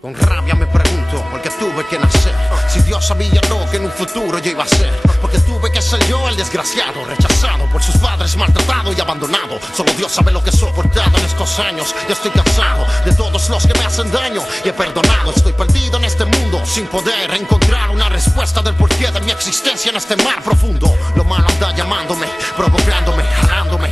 Con rabia me pregunto por qué tuve que nacer. Si Dios sabía lo que en un futuro yo iba a ser. Porque tuve que ser yo el desgraciado, rechazado por sus padres, maltratado y abandonado. Solo Dios sabe lo que he soportado en estos años. Ya estoy cansado de todos los que me hacen daño y he perdonado. Estoy perdido en este mundo sin poder encontrar una respuesta del porqué de mi existencia en este mar profundo. Lo malo anda llamándome, provocándome, jalándome.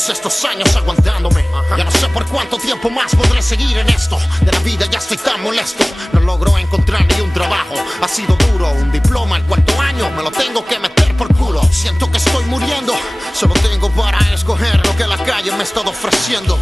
Todos estos años aguantándome. Ya no sé por cuánto tiempo más podré seguir en esto. De la vida ya estoy tan molesto. No logro encontrar ni un trabajo. Ha sido duro, un diploma el cuarto año. Me lo tengo que meter por culo. Siento que estoy muriendo. Solo tengo para escoger lo que la calle me está ofreciendo.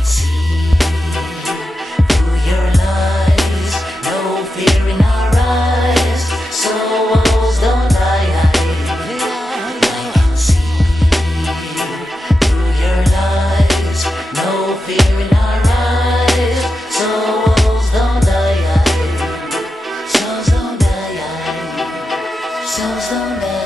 So slow down.